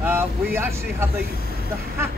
uh, we actually had the, the happy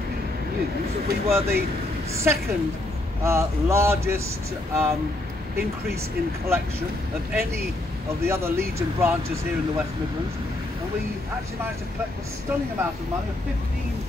news that we were the second uh, largest um, increase in collection of any of the other Legion branches here in the West Midlands. And we actually managed to collect a stunning amount of money of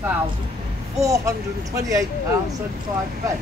£15,428.75 pence.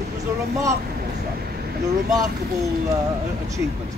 It was a remarkable sum and a remarkable uh, achievement.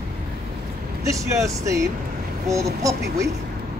This year's theme for the Poppy Week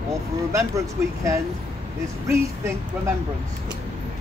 or for Remembrance Weekend is Rethink Remembrance.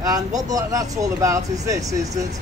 And what that's all about is this, is that,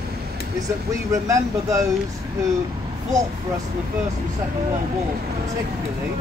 is that we remember those who fought for us in the First and Second World Wars particularly,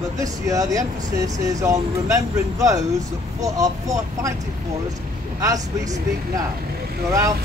but this year the emphasis is on remembering those that are fighting for us as we speak now, who are out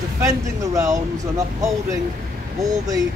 defending the realms and upholding all the,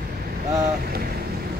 uh,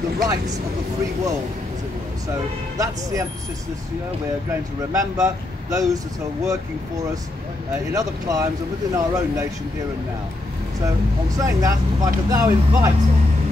the rights of the free world, as it were. So that's the emphasis this year. We're going to remember those that are working for us uh, in other climes and within our own nation here and now. So on saying that, if I could now invite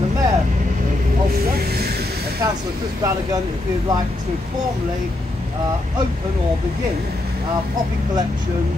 the Mayor of Alcester, Councillor Chris Branigan, if he'd like to formally uh, open or begin our poppy collection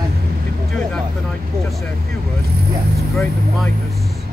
Thank you. In doing that, can I just say a few words? Yeah. It's great that Mike has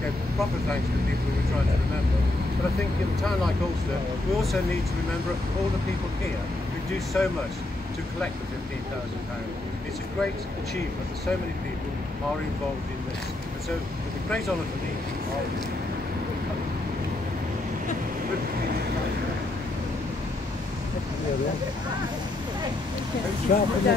gave proper thanks to the people who we're trying to remember. But I think in a town like Alcester, we also need to remember all the people here who do so much to collect the £15,000. It's a great achievement that so many people are involved in this. And so it's a great honour for me.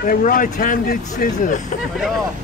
They're right-handed scissors. They are.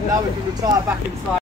now we can retire back inside.